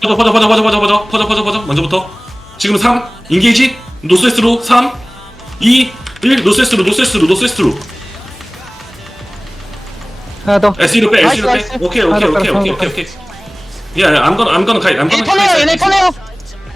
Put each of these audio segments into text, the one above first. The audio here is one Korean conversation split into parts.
퍼져 퍼져 퍼져 퍼져 퍼져 퍼져 퍼져 퍼져 퍼져. 먼저부터. 지금 3 인게이지 노스웨스트로 3 2 1 노스웨스트로 노스웨스트로 노스웨스트로. 하나 더. SE로 빼 나이스, SE로 빼. 나이스. 오케이 오케이 더, 오케이 오케이 더. 오케이 오케이. 야 야, I'm gonna I'm gonna kite I'm 얘네 gonna 터네요 얘네 터네요.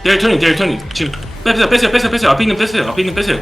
데일 터닝 데일 터닝 지금 빼세요 빼세요 빼세요 빼세요. 앞에 있는 빼세요 앞에 있는 빼세요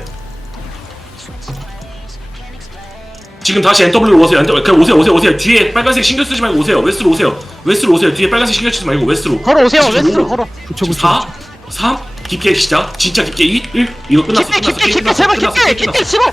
지금 다시 NW로 오세요. NW 그냥 오세요 오세요 오세요. 뒤에 빨간색 신경 쓰지 말고 오세요. 웨스트로 오세요. 웨스트로 오세요. 뒤에 빨간색 신경 쓰지 말고 웨스트로. 걸어오세요 웨스트로 오, 걸어. 9초 4 3 깊게 시작. 진짜 깊게. 2 1 이거 끝났어 깊게 끝났어 깊게 깊게 끝났어, 제발 끝났어, 깊게 끝났어. 깊게 제발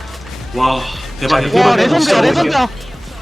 와 대박이야. 와 대박이야. 레전드야 진짜 레전드야.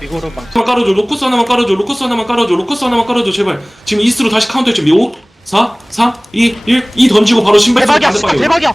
이거로 막 하나만 깔아줘. 로커스 하나만 깔아줘. 로커스 하나만 깔아줘. 로커스 하나만 깔아줘 제발. 지금 이스트로 다시 카운터 준비 5 4 3 2 1 2 던지고 바로 신발 쓰고 대박이야 반대 진짜 방향으로. 대박이야.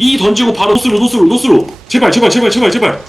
이 던지고 바로 노스로 노스로 노스로. 제발 제발 제발 제발 제발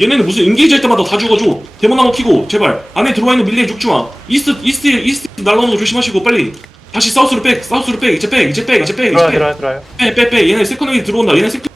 얘네는 무슨 인게이지 할 때마다 다 죽어줘 데모나무 키고 제발 안에 들어와 있는 밀레 죽지마 이스트 이스트 이스트 날라오는 거 조심하시고 빨리. 다시 사우스로 백 사우스로 백 이제 백 이제 백 이제 백 들어요 이제 들어요 들어요. 백백백. 얘네 세컨 웨이 들어온다. 얘네 세컨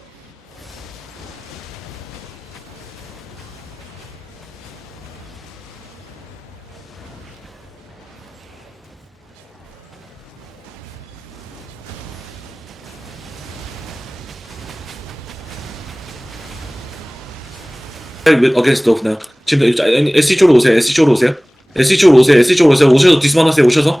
with against dove now 지금 SC 쪽으로 오세요. SC 쪽으로 오세요. SC 쪽으로 오세요. SC 쪽으로 오세요. 오셔서 디스만 하세요. 오셔서.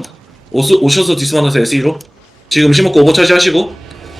오스, 오셔서 디스만 하세요. SE로. 지금 심먹고 오버차지 하시고.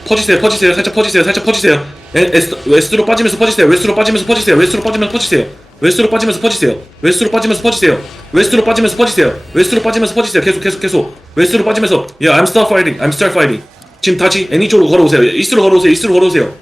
퍼지세요. 퍼지세요. 살짝 퍼지세요. 살짝 퍼지세요. 에, 에스, 웨스트로 빠지면서 퍼지세요. 웨스트로 빠지면서 퍼지세요. 웨스트로 빠지면서 퍼지세요. 웨스트로 빠지면서 퍼지세요. 웨스트로 빠지면서 퍼지세요. 웨스트로 빠지면서 퍼지세요. 웨스트로 빠지면서 퍼지세요. 계속 계속 계속. 웨스트로 빠지면서. Yeah I'm start fighting. I'm start fighting. 지금 다시 애니 쪽으로 걸어오세요. 이스트로 걸어오세요. 이스트로 걸어오세요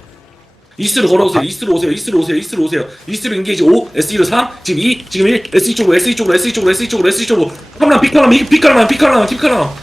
이스트로 걸어오세요. 이스트로 오세요. 이스트로 오세요. 이스트로 오세요. 이스트로 인게이지 5, SE로 3, 지금 2, 지금 1, SE 쪽으로, SE 쪽으로, SE 쪽으로, SE 쪽으로, SE 쪽으로. 컴랑 피카랑 피카랑 피카랑 피카랑.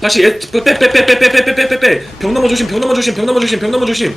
다시 빼빼빼빼빼빼빼빼빼빼. 병 넘어 조심. 병 넘어 조심. 병 넘어 조심. 병 넘어 조심.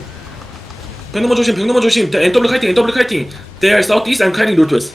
병 넘어 조심. 병 넘어 조심. NW 카이팅. NW 카이팅. They are southeast. I'm kiting northwest.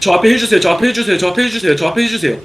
저 앞에 해주세요. 저 앞에 해주세요. 저 앞에 해주세요. 저 앞에 해주세요.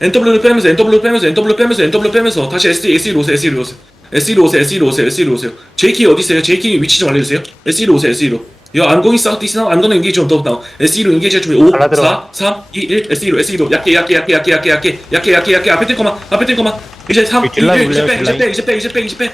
NW를 빼면서 NW 빼면서 NW 빼면서 NW 빼면서 다시 SE SE로 오세요. SE로 오세요. SE로 오세요. SE로 오세요. SE로 오세요. JK 어디 있어요? JK 위치 좀 알려주세요. SE로 오세요. SE로. 야, I'm going southeast now. I'm gonna engage on top now. SE로 engage 할 준비. 5, 갈라들어. 4, 3, 2, 1. SE로 SE로. 약게 약게 약게 약게 약게 약게 약게 약게 약게 앞에 탱커만 앞에 탱커만. 이제 3, 2, 1. 길라인 이제 빼 이제. 빼 이제 빼 이제 빼 이제 빼.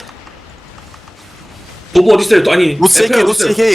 도보 어디 있어요? 또 아니. AK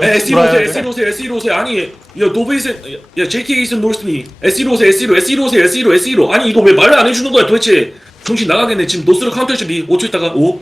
에, SE로 오세요, 돌아야 돼. SE로 오세요, SE로 오세요. 아니, 야, 노베이스, 야, JK 이슨 노스니. SE로 오세요, SE로, SE로 오세요, SE로, SE로. 아니, 이거 왜 말을 안 해주는 거야, 도대체. 정신 나가겠네. 지금 노스로 카운터 할 준비. 5초 있다가 5.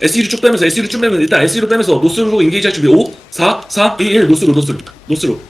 SE로 쭉 빼면서, SE로 쭉 빼면서, 일단 SE로 빼면서, 노스로 인게이지 할 준비. 5, 4, 3, 2, 1, 노스로, 노스로, 노스로.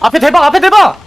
앞에 대박 앞에 대박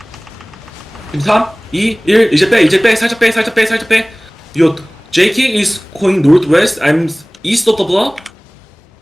지금 3, 2, 1, 이제 빼, 이제 빼, 살짝 빼, 살짝 빼, 살짝 빼. Yo, JK is going northwest. I'm east of the block.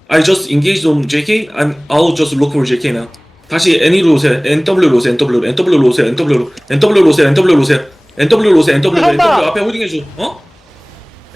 I just engaged on JK. I'm, I'll just look for JK now. 다시 N으로 오세요. NW로 오세요. NW로. NW로 오세요. NW로. NW로 오세요. NW로 오세요. NW로 오세요. NW로. NW 한다. 앞에 홀딩 해줘. 어?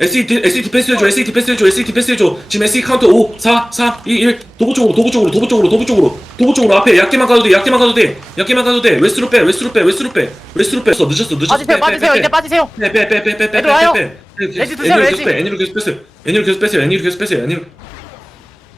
SE, SE 디펜스 해줘. SE 디펜스 해줘. SE 디펜스 해줘. 지금 SE 카운터 5, 4, 3, 2, 1. 도보 쪽으로, 도보 쪽으로, 도보 쪽으로, 도보 쪽으로. 도보 쪽으로 앞에 약게만 가도 돼. 약게만 가도 돼. 약게만 가도 돼. 웨스트로 빼. 웨스트로 빼. 웨스트로 빼. 웨스트로 빼. 늦었어. 늦었어. 빠지세요 빼, 빼, 빠지세요 빼, 이제 빼. 빠지세요 빼 빼 빼 빼 빼 빼빼 애들 와요. 레지 레지 드세요, 계속 레지. 빼 애니로 계속 빼세요 애니로 계속 빼세요 애니로 계속 빼세요 애니로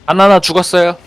하나하나 죽었어요.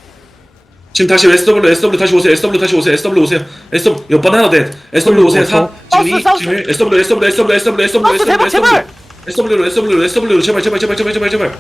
지금 다시 SW SW 다시 오세요 SW 다시 오세요 SW 오세요 SW 요 바나나 데 SW 오세요 3 지금 2 사우스, 지금 1 SW SW SW SW SW 사우스, 제발, 제발. SW로 SW로 SW로 제발 제발 제발 제발 제발 제발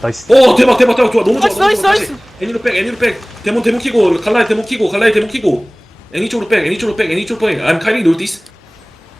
나이스. 오 대박 대박 대박 좋아 너무 좋아 나이스, 너무 나이스, 좋아 나이스. 다시 애니로 백 애니로 백 데몬 데몬 키고 갈라에 데몬 키고 갈라에 데몬 키고 애니 쪽으로 백 애니 쪽으로 백 애니 쪽으로 백 I'm kiting northeast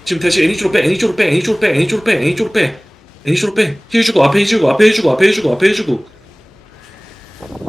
지금 다시 애니 쪽으로 백 애니 쪽으로 백 애니 쪽으로 백 애니 쪽으로 백 애니 쪽으로 백 애니 쪽으로 빼 해주고 앞에 해주고 앞에 해주고 앞에 해주고 앞에 해주고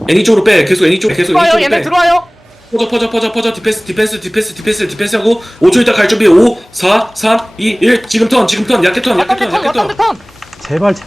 애니 쪽으로 빼. 계속 애니 쪽 계속 애니 들어와요 쪽으로 얘네 빼. 들어와요. 퍼져 퍼져 퍼져 퍼져. 디펜스 디펜스 디펜스 디펜스 디펜스 하고 5초 있다 갈 준비. 5 4 3 2 1 지금 턴 지금 턴. 약게 턴 약게 왔다 턴 턴. 약게 왔다 턴턴 제발 제-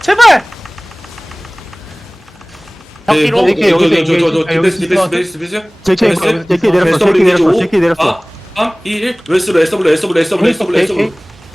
제발! 네, 벽뒤로 뭐, 여기, 여기, 저, 저, 저, 여기, 디펜스, 여기 디펜스, 디펜스, 디펜스. JK 디펜스. JK 내렸어 JK 내렸어 JK 내렸어. 3, 2, 1. 웨스트로, SW, SW, SW, SW, SW.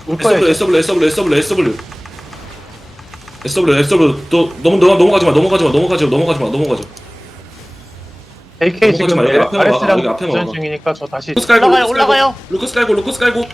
SW, SW, SW, SW, SW. SW, SW. 또 너무 넘어 넘어가지 마, 넘어가지 마, 넘어가지 마, 넘어가지 마, 넘어가지 마. JK 지금 넘어가지 마, 여기 앞에 막아, 여기 앞에 RS랑 막아. 교전 중이니까 저 다시 루커스 깔고, 올라가요, 루커스 올라가요. 깔고, 루커스 깔고, 루커스 깔고.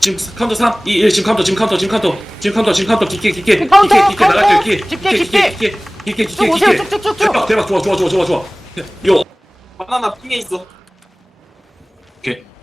지금 카운터 3, 2, 1. 지금 카운터, 지금 카운터, 지금 카운터, 지금 카운터, 지금 카운터. 깊게, 깊게, 깊게, 카운터, 깊게 나갈게요. 카운터. 깊게, 깊게, 깊게, 깊게. 깊게, 깊게, 쭉 깊게, 오세요, 깊게. 쭉 쭉 쭉 쭉. 대박, 대박, 좋아, 좋아, 좋아, 좋아, 좋아. 요. 바나나 핑에 있어.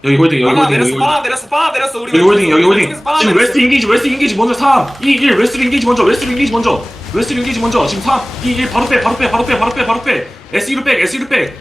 여기 홀딩, 여기 바나나 홀딩, 여기 내렸어. 홀딩. 내렸어. 바나나 내렸어. 우리 여기 홀딩 여기 홀딩 왼쪽에서 지금 내렸어. 웨스트 인게이지 웨스트 인게이지 먼저 3 2 1 웨스트 인게이지 먼저 웨스트 인게이지 먼저 웨스트 인게이지 먼저 지금 3 2 1 바로 빼 바로 빼 바로 빼 바로 빼 바로 빼 SE로 백 SE로 백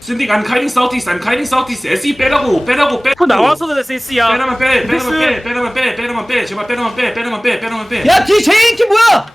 신딕 I'm kiting southeast I'm kiting southeast SE 빼라고 빼라고 빼 나와서도 SS야. 빼라면 빼 빼라면 빼 빼라면 빼 빼라면 빼 제발 빼라면 빼 빼라면 빼 빼라면 빼야 뒤에 제이키 뭐야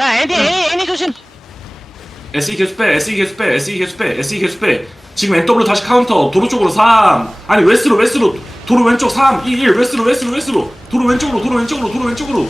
야 애니 애니 애니 조심 SE 계속 빼 SE 계속 빼 SE 계속 빼 SE 계속 빼 지금 NW 다시 카운터 도로 쪽으로 3 아니 웨스트로 웨스트로 도로 왼쪽 3 2 1 웨스트로 웨스트로 웨스트로 도로 왼쪽으로 도로 왼쪽으로 도로 왼쪽으로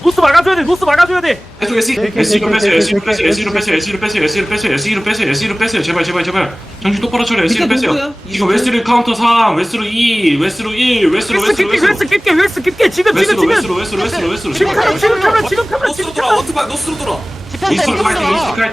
노스 막아줘야 돼. 노스 막아줘야 돼. 계속 SE로 오케이, 빼세요 오케이, 빼세요 SE로 빼세요 SE로 빼세요 SE로 빼세요 SE로 빼세요 SE로 빼세요 제발 제발 제발 정신 똑바로 차려 SE로 빼세요 지금 웨스트로 카운터 3 웨스트로 2 웨스트로 1 웨스트로 웨스트 웨스트로 깊게 웨스트 웨스트로 깊게 웨스트 깊게 지금 지금 지금. 웨스트로 웨스트로 웨스트로 웨스트로 지금 카메라 지금 카메라 지금 카메라 노스로 돌아. 카메라. 원투 박 노스로 돌아. 이스트로 카이팅 이스트로 카이팅